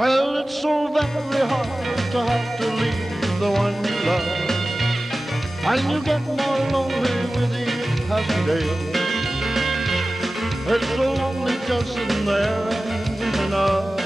it's so very hard to have to leave the one you love. And you get more lonely with each passing day. It's so lonely just in there and of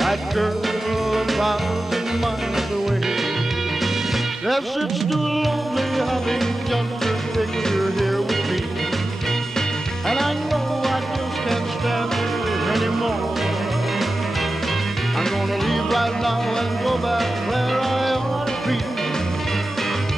that girl a thousand miles away. Yes, it's too lonely having just a picture here with me. And I know I just can't stand it anymore. Right now and go back where I ought to be.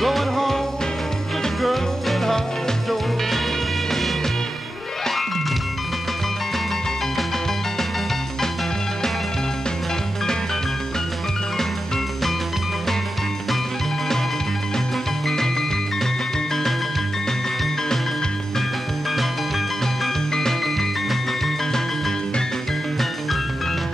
Going home to the girl that I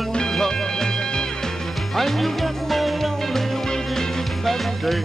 leave one you love. And you get more lonely with each passing day.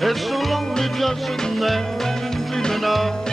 It's so lonely just sitting there and dreaming of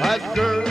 that girl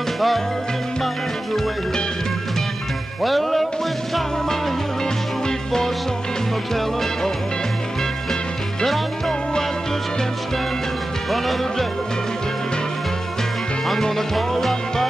a thousand miles away. Well, every time I hear a sweet voice on the telephone Then I know I just can't stand another day I'm gonna call right